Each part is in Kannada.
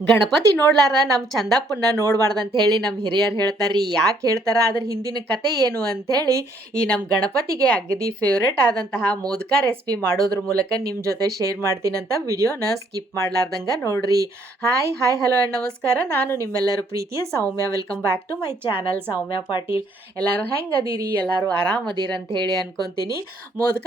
ಗಣಪತಿ ನೋಡ್ಲಾರ ನಮ್ ಚಂದಪ್ಪನ್ನ ನೋಡ್ಬಾರ್ದಂತ ಹೇಳಿ ನಮ್ಮ ಹಿರಿಯರು ಹೇಳ್ತಾರ್ರಿ, ಯಾಕೆ ಹೇಳ್ತಾರ? ಅದ್ರ ಹಿಂದಿನ ಕತೆ ಏನು ಅಂತ ಹೇಳಿ ಈ ನಮ್ಮ ಗಣಪತಿಗೆ ಅಗದಿ ಫೇವ್ರೇಟ್ ಆದಂತಹ ಮೋದಕ ರೆಸಿಪಿ ಮಾಡೋದ್ರ ಮೂಲಕ ನಿಮ್ಮ ಜೊತೆ ಶೇರ್ ಮಾಡ್ತೀನಂತ ವಿಡಿಯೋನ ಸ್ಕಿಪ್ ಮಾಡ್ಲಾರ್ದಂಗ ನೋಡ್ರಿ. ಹಾಯ್ ಹಾಯ್ ಹಲೋ ಅಂಡ್ ನಮಸ್ಕಾರ. ನಾನು ನಿಮ್ಮೆಲ್ಲರ ಪ್ರೀತಿಯ Soumya. Welcome back to my channel Soumya Patil. ಎಲ್ಲರೂ ಹೆಂಗ್ ಅದೀರಿ ಎಲ್ಲರೂ ಆರಾಮ್ ಅದೀರಿ ಅಂತ ಹೇಳಿ ಅನ್ಕೊಂತೀನಿ. ಮೋದಕ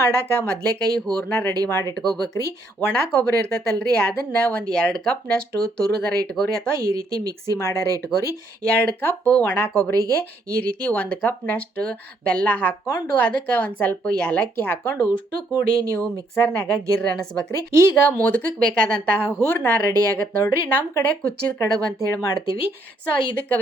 ಮಾಡಾಕ ಮೊದ್ಲೇ ಕೈ ಹೂರ್ನ ರೆಡಿ ಮಾಡಿ ಇಟ್ಕೋಬೇಕ್ರಿ ಒಣ ಕೊಬ್ಬರಿ ಇರ್ತೈತಲ್ರಿ, ಅದನ್ನ ಒಂದ್ ಎರಡು ಕಪ್ನಷ್ಟು ತುರುದರ ಇಟ್ಕೋರಿ ಅಥವಾ ಈ ರೀತಿ ಮಿಕ್ಸಿ ಮಾಡಾರ ಇಟ್ಕೋರಿ. ಎರಡು ಕಪ್ ಒಣ ಕೊಬ್ಬರಿಗೆ ಈ ರೀತಿ ಒಂದು ಕಪ್ನಷ್ಟು ಬೆಲ್ಲ ಹಾಕ್ಕೊಂಡು ಅದಕ್ಕೆ ಒಂದು ಸ್ವಲ್ಪ ಏಲಕ್ಕಿ ಹಾಕ್ಕೊಂಡು ಉಷ್ಟು ಕೂಡಿ ನೀವು ಮಿಕ್ಸರ್ನಾಗ ಗಿರ್ ಅನಿಸ್ಬೇಕ್ರಿ. ಈಗ ಮೋದಕಕ್ಕೆ ಬೇಕಾದಂತಹ ಹೂರ್ನ ರೆಡಿ ಆಗತ್ತೆ ನೋಡ್ರಿ. ನಮ್ಮ ಕಡೆ ಕುಚ್ಚಿದ ಕಡುಬು ಅಂತ ಹೇಳಿ ಮಾಡ್ತೀವಿ. ಸೊ ಇದಕ್ಕೆ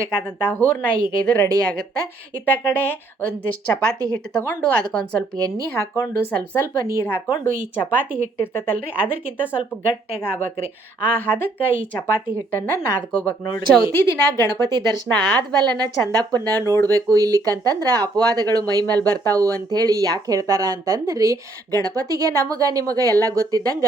ಬೇಕಾದಂತಹ ಹೂರ್ನ ಈಗ ಇದು ರೆಡಿ ಆಗುತ್ತೆ. ಇತ್ತ ಕಡೆ ಒಂದಿಷ್ಟು ಚಪಾತಿ ಹಿಟ್ಟು ತಗೊಂಡು ಅದಕ್ಕೊಂದು ಸ್ವಲ್ಪ ಎಣ್ಣೆ ಹಾಕ್ಕೊಂಡು ಸ್ವಲ್ಪ ಸ್ವಲ್ಪ ನೀರು ಹಾಕ್ಕೊಂಡು ಈ ಚಪಾತಿ ಹಿಟ್ಟು ಇರ್ತೈತಲ್ರಿ ಅದಕ್ಕಿಂತ ಸ್ವಲ್ಪ ಗಟ್ಟಿಗೆ ಆಗ್ಬೇಕ್ರಿ. ಆ ಹದಕ್ಕೆ ಈ ಚಪಾತಿ ಹಿಟ್ಟನ್ನ ನಾದ್ಕೋಬೇಕು ನೋಡ್ರಿ. ಚೌತಿ ದಿನ ಗಣಪತಿ ದರ್ಶನ ಆದ್ಮೇಲೆನ ಚಂದಪ್ಪನ ನೋಡ್ಬೇಕು ಇಲ್ಲಿಕಂತಂದ್ರ ಅಪವಾದಗಳು ಮೈ ಮೇಲೆ ಬರ್ತಾವು ಅಂತ ಹೇಳಿ ಯಾಕೆ ಹೇಳ್ತಾರ ಅಂತಂದ್ರಿ. ಗಣಪತಿಗೆ ನಮಗ ನಿಮಗ ಎಲ್ಲ ಗೊತ್ತಿದ್ದಂಗ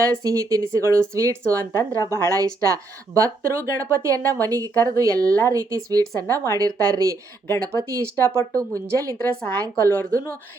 ಸಿಹಿ ತಿನಿಸುಗಳು ಸ್ವೀಟ್ಸು ಅಂತಂದ್ರ ಬಹಳ ಇಷ್ಟ. ಭಕ್ತರು ಗಣಪತಿಯನ್ನ ಮನೆಗೆ ಕರೆದು ಎಲ್ಲಾ ರೀತಿ ಸ್ವೀಟ್ಸ್ ಅನ್ನ ಮಾಡಿರ್ತಾರ್ರಿ. ಗಣಪತಿ ಇಷ್ಟಪಟ್ಟು ಮುಂಜಾಲಿಂತ್ರ ಸಾಯಂಕಾಲವರೆಗೂ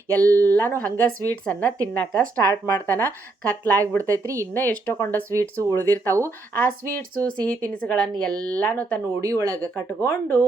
ಎಲ್ಲಾನು ಹಂಗ ಸ್ವೀಟ್ಸ್ ಅನ್ನ ತಿನ್ನಾಕ ಸ್ಟಾರ್ಟ್ ಮಾಡ್ತಾನ. ಕತ್ಲಾಗ್ಬಿಡ್ತೈತ್ರಿ. ಇನ್ನ ಎಷ್ಟೋ ಕೊಂಡ ಸ್ವೀಟ್ಸು ಉಳಿದಿರ್ತಾವು. ಆ ಸ್ವೀಟ್ಸು ತಿನಿಸುಗಳನ್ನು ಎಲ್ಲಾನು ತನ್ನ ಉಡಿ ಒಳಗೆ ಕಟ್ಕೊಂಡು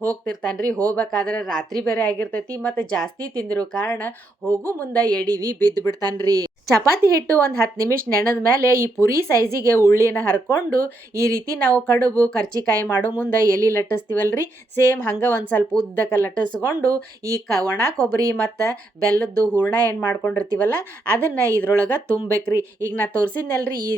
ಹೋಗ್ತಿರ್ತಾನ್ರಿ. ಹೋಗ್ಬೇಕಾದ್ರೆ ರಾತ್ರಿ ಬೇರೆ ಆಗಿರ್ತೈತಿ ಮತ್ತು ಜಾಸ್ತಿ ತಿಂದಿರೋ ಕಾರಣ ಹೋಗು ಮುಂದೆ ಎಡಿವಿ ಬಿದ್ದು ಬಿಡ್ತಾನ್ರಿ. ಚಪಾತಿ ಹಿಟ್ಟು ಒಂದು ಹತ್ತು ನಿಮಿಷ ನೆನೆದ ಮೇಲೆ ಈ ಪುರಿ ಸೈಜಿಗೆ ಉಳ್ಳಿನ ಹರ್ಕೊಂಡು ಈ ರೀತಿ ನಾವು ಕಡುಬು, ಕರ್ಚಿಕಾಯಿ ಮಾಡೋ ಮುಂದೆ ಎಲಿ ಲಟ್ಟಿಸ್ತೀವಲ್ರಿ. ಸೇಮ್ ಹಂಗೆ ಒಂದು ಸ್ವಲ್ಪ ಉದ್ದಕ್ಕೆ ಲಟ್ಟಿಸ್ಕೊಂಡು ಈ ಕ ಒಣ ಕೊಬ್ಬರಿ ಮತ್ತು ಬೆಲ್ಲದ್ದು ಹೂರ್ಣ ಏನು ಮಾಡ್ಕೊಂಡಿರ್ತೀವಲ್ಲ ಅದನ್ನು ಇದ್ರೊಳಗೆ ತುಂಬಬೇಕ್ರಿ. ಈಗ ನಾ ತೋರಿಸಿದ್ನಲ್ರಿ ಈ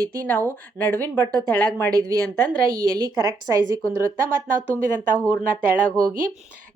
ರೀತಿ ನಾವು ನಡುವಿನ ಬಟ್ಟು ತೆಳಗೆ ಮಾಡಿದ್ವಿ ಅಂತಂದ್ರೆ ಈ ಎಲಿ ಕರೆಕ್ಟ್ ಸೈಜಿಗೆ ಕುಂದಿರುತ್ತೆ, ಮತ್ತು ನಾವು ತುಂಬಿದಂಥ ಹೂರನ್ನ ತೆಳಗೆ ಹೋಗಿ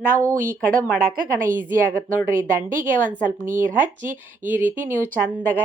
ನಾವು ಈ ಕಡುಬು ಮಾಡೋಕೆ ಗಣ ಈಸಿ ಆಗುತ್ತೆ ನೋಡ್ರಿ. ದಂಡಿಗೆ ಒಂದು ಸ್ವಲ್ಪ ನೀರು ಹಚ್ಚಿ, ಈ ರೀತಿ ನೀವು ಚಂದಾಗ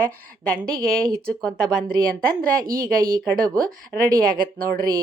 ದಂಡಿಗೆ ಹಿಚ್ಚುಕೊಂತ ಬಂದ್ರಿ ಅಂತಂದ್ರೆ ಈಗ ಈ ಕಡಬು ರೆಡಿ ಆಗತ್ತೆ ನೋಡ್ರಿ.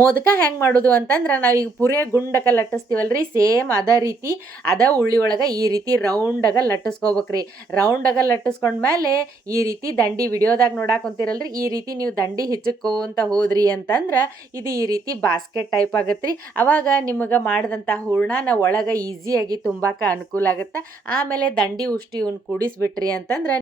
ಮೋದಕ ಹೆಂಗೆ ಮಾಡೋದು ಅಂತಂದ್ರೆ ನಾವು ಈಗ ಪುರಿಯ ಗುಂಡಕ್ಕೆ ಲಟ್ಟಿಸ್ತೀವಲ್ರಿ, ಸೇಮ್ ಅದೇ ರೀತಿ, ಅದ ಉಳ್ಳಿ ಒಳಗೆ ಈ ರೀತಿ ರೌಂಡಾಗ ಲಟ್ಟಿಸ್ಕೋಬೇಕ್ರಿ. ರೌಂಡಾಗ ಲಟ್ಟಿಸ್ಕೊಂಡ್ಮೇಲೆ ಈ ರೀತಿ ದಂಡಿ ವಿಡಿಯೋದಾಗ ನೋಡಾಕೊಂತಿರಲ್ರಿ ಈ ರೀತಿ ನೀವು ದಂಡಿ ಹಿಚ್ಚಕೋಂತ ಹೋದ್ರಿ ಅಂತಂದ್ರ ಇದು ಈ ರೀತಿ ಬಾಸ್ಕೆಟ್ ಟೈಪ್ ಆಗತ್ರಿ. ಅವಾಗ ನಿಮಗೆ ಮಾಡಿದಂತ ಹೂರ್ಣನ ಒಳಗೆ ಈಸಿಯಾಗಿ ತುಂಬಾಕ ಅನುಕೂಲ ಆಗುತ್ತೆ? ಆಮೇಲೆ ದಂಡಿ ಉಷ್ಟಿ ಇವ್ನ ಕೂಡಿಸ್ಬಿಟ್ರಿ ಅಂತಂದ್ರ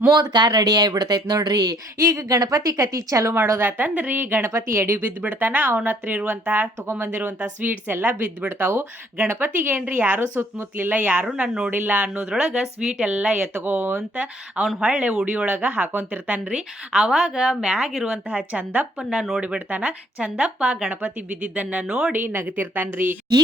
ಮೋದಕ ರೆಡಿ ಆಗಿಬಿಡ್ತೈತಿ ನೋಡ್ರಿ. ಈಗ ಗಣಪತಿ ಕತಿ ಚಾಲು ಮಾಡೋದಾತಂದ್ರಿ ಗಣಪತಿ ಎಡಿ ಬಿದ್ದು ಬಿಡ್ತಾನ ಅವನ ಹತ್ರ ಇರುವಂತಹ, ತಗೊಂಬಂದಿರುವಂತಹ ಸ್ವೀಟ್ಸ್ ಎಲ್ಲ ಬಿದ್ದು ಬಿಡ್ತಾವು ಗಣಪತಿಗೆ ಏನ್ರಿ, ಯಾರು ಸುತ್ತಮುತ್ತಲಿಲ್ಲ ಯಾರು ನಾನು ನೋಡಿಲ್ಲ ಅನ್ನೋದ್ರೊಳಗ ಸ್ವೀಟ್ ಎಲ್ಲ ಎತ್ಕೋಂತ ಅವ್ನ ಹೊಳ್ಳೆ ಉಡಿಯೊಳಗ ಹಾಕೊಂತಿರ್ತಾನ್ರಿ. ಅವಾಗ ಮ್ಯಾಗಿರುವಂತಹ ಚಂದಪ್ಪನ್ನ ನೋಡಿಬಿಡ್ತಾನ. ಚಂದಪ್ಪ ಗಣಪತಿ ಬಿದ್ದಿದ್ದನ್ನ ನೋಡಿ ನಗತಿರ್ತಾನ್ರಿ. ಈ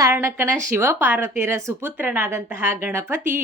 ಕಾರಣಕ್ಕನ ಶಿವ ಪಾರ್ವತಿಯರ ಸುಪುತ್ರನಾದಂತಹ ಗಣಪತಿ,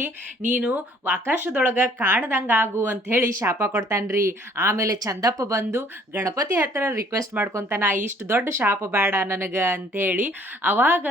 ನೀನು ಆಕಾಶದೊಳಗ ಕಾಣದಂಗ ಆಗು ಅಂತ ಹೇಳಿ ಶಾಪ ಕೊಡ್ತಾನ್ರಿ. ಆಮೇಲೆ ಚಂದಪ್ಪ ಬಂದು, ಗಣಪತಿ ಹತ್ರ ರಿಕ್ವೆಸ್ಟ್ ಮಾಡ್ಕೊತಾನ ಇಷ್ಟು ದೊಡ್ಡ ಶಾಪ ಬೇಡ ನನಗೆ ಅಂತ ಹೇಳಿ ಅವಾಗ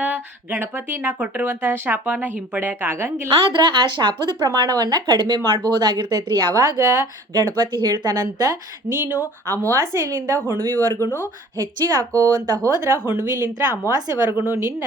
ಗಣಪತಿ ನಾ ಕೊಟ್ಟಿರುವಂತಹ ಶಾಪನ ಹಿಂಪಡೆಯಕ್ ಆಗಂಗಿಲ್ಲ. ಆದ್ರ ಆ ಶಾಪದ ಪ್ರಮಾಣವನ್ನ ಕಡಿಮೆ ಮಾಡಬಹುದಾಗಿರ್ತೈತ್ರಿ. ಯಾವಾಗ ಗಣಪತಿ ಹೇಳ್ತಾನಂತ, ನೀನು ಅಮಾವಾಸ್ಯೆಲಿಂದ ಹುಣ್ವಿವರ್ಗುನು ಹೆಚ್ಚಿಗೆ ಹಾಕೋ ಅಂತ ಹೋದ್ರ ಹುಣ್ವಿಲಿಂತ್ರ ಅಮಾವಾಸ್ಯೆವರೆಗೂ ನಿನ್ನ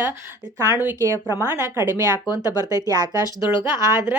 ಕಾಣುವಿಕೆಯ ಪ್ರಮಾಣ ಕಡಿಮೆ ಆಕೋಂತ ಬರ್ತೈತಿ ಆಕಾಶದೊಳಗ. ಆದ್ರ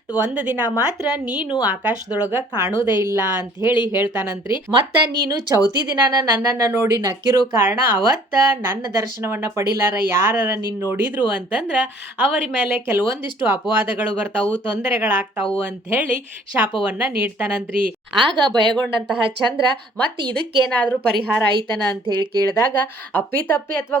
ಒಂದು ದಿನ ಮಾತ್ರ ನೀನು ಆಕಾಶದೊಳಗ ಕಾಣೋದೇ ಇಲ್ಲ ಅಂತ ಹೇಳಿ ಹೇಳ್ತಾನಂತ್ರಿ. ಮತ್ತ ನೀನು ಚೌತಿ ದಿನಾನ ನನ್ನನ್ನ ನೋಡಿ ನಕ್ಕಿರೋ ಕಾರಣ ಅವತ್ತ ನನ್ನ ದರ್ಶನವನ್ನ ಪಡಿಲಾರ ಯಾರರ ನಿನ್ ನೋಡಿದ್ರು ಅಂತಂದ್ರ ಅವರ ಮೇಲೆ ಕೆಲವೊಂದಿಷ್ಟು ಅಪವಾದಗಳು ಬರ್ತಾವು, ತೊಂದರೆಗಳಾಗ್ತಾವು ಅಂತ ಹೇಳಿ ಶಾಪವನ್ನ ನೀಡ್ತಾನಂತ್ರಿ. ಆಗ ಭಯಗೊಂಡಂತಹ ಚಂದ್ರ, ಮತ್ತೆ ಇದಕ್ಕೇನಾದರೂ ಪರಿಹಾರ ಆಯ್ತನ? ಅಂತ ಹೇಳಿ ಕೇಳಿದಾಗ, ಅಪ್ಪಿ ತಪ್ಪಿ ಅಥವಾ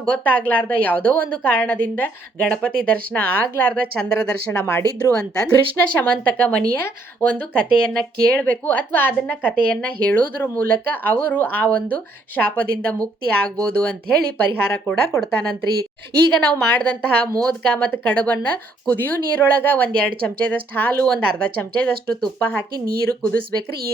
ಗೊತ್ತಾಗ್ಲಾರ್ದ ಯಾವುದೋ ಒಂದು ಕಾರಣದಿಂದ ಗಣಪತಿ ದರ್ಶನ ಆಗ್ಲಾರ್ದ ಚಂದ್ರ ದರ್ಶನ ಮಾಡಿದ್ರು ಅಂತ ಕೃಷ್ಣ ಶಮಂತಕ ಮನಿಯ ಒಂದು ಕಥೆಯನ್ನ ಕೇಳಬೇಕು ಅಥವಾ ಅದನ್ನ ಕಥೆಯನ್ನ ಹೇಳೋದ್ರ ಮೂಲಕ ಅವರು ಆ ಒಂದು ಶಾಪದಿಂದ ಮುಕ್ತಿ ಆಗ್ಬೋದು ಅಂತ ಹೇಳಿ ಪರಿಹಾರ ಕೂಡ ಕೊಡ್ತಾನಂತ್ರಿ. ಈಗ ನಾವು ಮಾಡಿದಂತಹ ಮೋದಕ ಮತ್ತು ಕಡಬನ್ನ ಕುದಿಯೋ ನೀರೊಳಗ ಒಂದ್ ಎರಡು ಚಮಚದಷ್ಟು ಹಾಲು, ಒಂದ್ ಅರ್ಧ ಚಮಚದಷ್ಟು ತುಪ್ಪ ಹಾಕಿ ನೀರು ಕುದಿಸ್ಬೇಕ್ರಿ. ಈ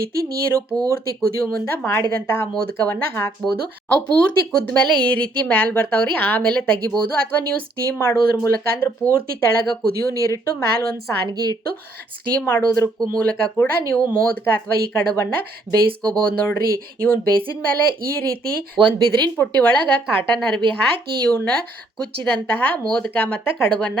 ರೀತಿ ನೀರು ಪೂರ್ತಿ ಕುದಿಯೋ ಮುಂದ ಮಾಡಿದಂತಹ ಮೋದಕವನ್ನ ಹಾಕ್ಬೋದು. ಅವು ಪೂರ್ತಿ ಕುದ್ಮೇಲೆ ಈ ರೀತಿ ಮ್ಯಾಲ್ ಬರ್ತಾವ್ರಿ ಆಮೇಲೆ ತೆಗಿಬಹುದು ಅಥವಾ ನೀವು ಸ್ಟೀಮ್ ಮಾಡೋದ್ರ ಮೂಲಕ ಅಂದ್ರೆ ಪೂರ್ತಿ ತೆಳಗ ಕುದಿಯೋ ನೀರಿಟ್ಟು ಮ್ಯಾಲ್ ಒಂದ್ ಸಾನ್ಗಿ ಇಟ್ಟು ಸ್ಟೀಮ್ ಮಾಡೋದ್ರ ಮೂಲಕ ಕೂಡ ನೀವು ಮೋದಕ ಅಥವಾ ಈ ಕಡಬನ್ನ ಬೇಯಿಸ್ಕೋಬಹುದು ನೋಡ್ರಿ. ಇವನ್ ಬೇಯಿಸಿದ ಮೇಲೆ ಈ ರೀತಿ ಒಂದ್ ಬಿದಿರಿನ ಪುಟ್ಟಿ ಒಳಗ ಕಾಟನ್ ಅರ್ವಿ ಹಾಕಿ ಇವನ್ನ ಕುಚ್ಚಿದಂತಹ ಮೋದಕ ಮತ್ತ ಕಡಬನ್ನ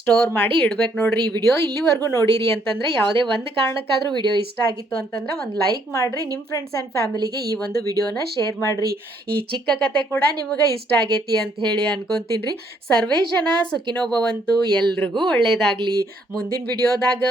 ಸ್ಟೋರ್ ಮಾಡಿ ಇಡ್ಬೇಕು ನೋಡ್ರಿ. ಈ ವಿಡಿಯೋ ಇಲ್ಲಿವರೆಗೂ ನೋಡಿರಿ ಅಂತಂದ್ರೆ ಯಾವುದೇ ಒಂದ್ ಕಾರಣಕ್ಕಾದ್ರೂ ವಿಡಿಯೋ ಇಷ್ಟ ಆಗಿತ್ತು ಅಂತಂದ್ರೆ ಒಂದು ಲೈಕ್ ಮಾಡ್ರಿ ನಿಮ್ಮ ಫ್ರೆಂಡ್ಸ್ ಆ್ಯಂಡ್ ಫ್ಯಾಮಿಲಿಗೆ ಈ ಒಂದು ವಿಡಿಯೋನ ಶೇರ್ ಮಾಡ್ರಿ. ಈ ಚಿಕ್ಕ ಕತೆ ಕೂಡ ನಿಮಗೆ ಇಷ್ಟ ಆಗೈತಿ ಅಂತ ಹೇಳಿ ಅನ್ಕೊಂತೀನಿ ರೀ. ಸರ್ವೇ ಜನ ಸುಖಿನೋ ಭವಂತು ಎಲ್ರಿಗೂ ಒಳ್ಳೇದಾಗ್ಲಿ. ಮುಂದಿನ ವಿಡಿಯೋದಾಗ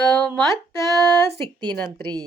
ಮತ್ತೆ ಸಿಗ್ತೀನಂತ್ರಿ.